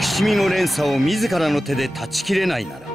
憎しみの連鎖を自らの手で断ち切れないなら。こ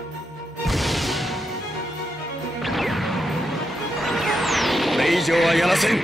れ以上はやらせん。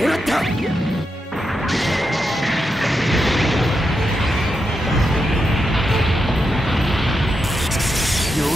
もらった。よ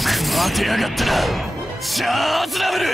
く待てやがったな。チャーズラブル。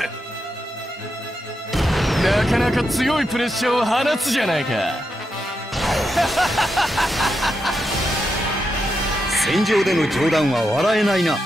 なかなか強いプレッシャーを放つじゃないか。戦場での冗談は笑えないな。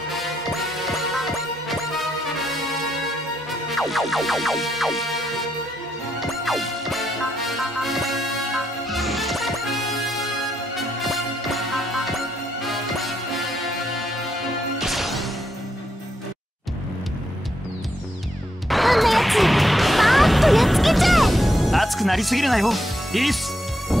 熱くなりすぎるなよ。リリス敵の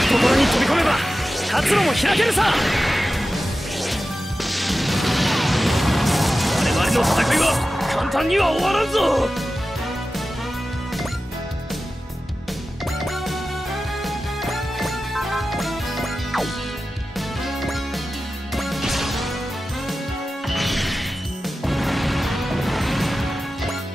懐に飛び込めば活路も開けるさ。我々の戦いは簡単には終わらんぞ。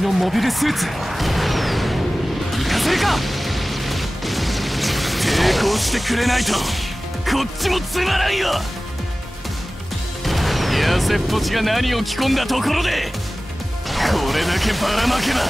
のモビルスーツ。行かせるか。抵抗してくれないと。こっちもつまらんよ。痩せっぽちが何を着込んだところで。これだけばらまけば。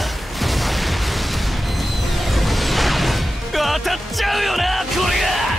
当たっちゃうよなこれが。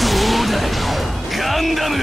どうだい。ガンダム。こ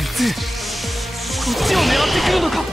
いつちを狙ってくるのか？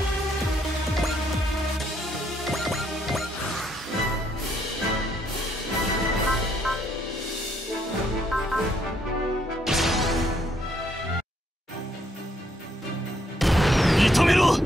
認めろ！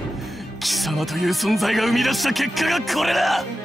貴様という存在が生み出した結果がこれだ！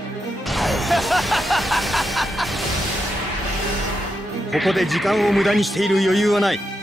ここで時間を無駄にしている余裕はない。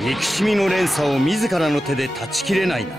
憎しみの連鎖を自らの手で断ち切れないなら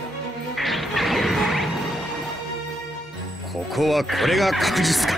ここはこれが確実か。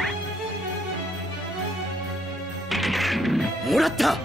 もらった！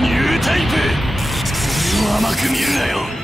ニュータイプ。俺を甘く見るなよ。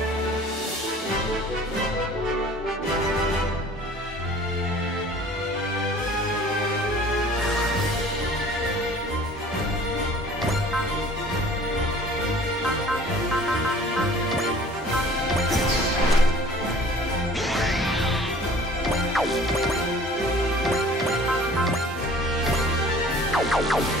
Wow.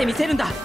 ってみせるんだ。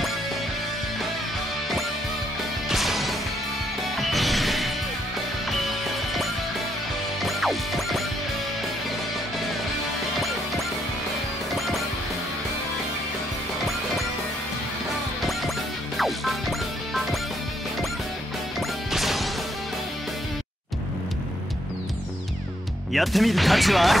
やってみる価値はある。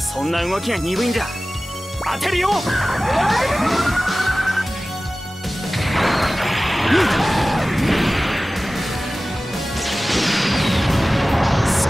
そんな動きが鈍いんじゃ当てるよ。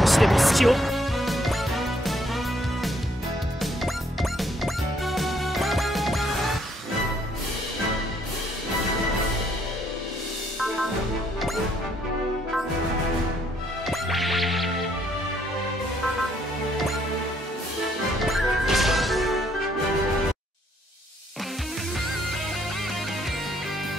少しでも隙を。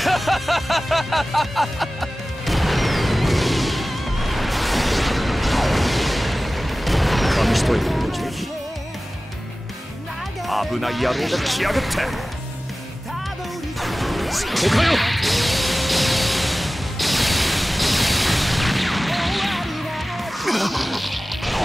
紙一重危ない野郎が来やがったそこかよ。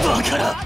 バカな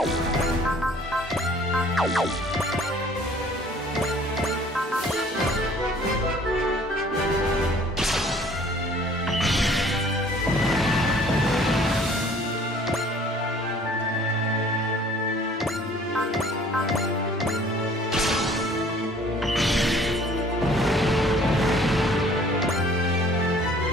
Thank you.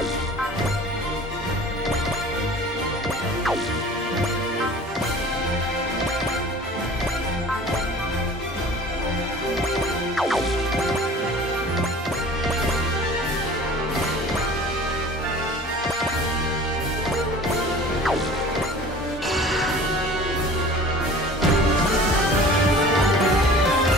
Bye.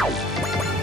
こ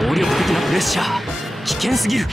暴力的なプレッシャー。危険すぎる。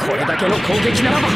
これだけの攻撃ならば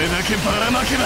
れだけばらまけば。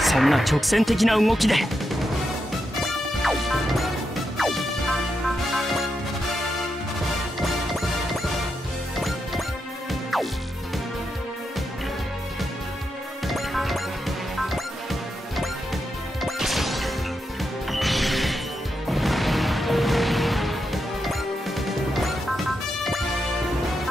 そんな直線的な動きで